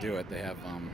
do it. They have um,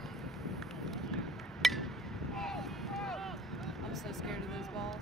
I'm so scared of those balls.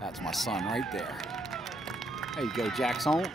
That's my son right there. There you go, Jackson.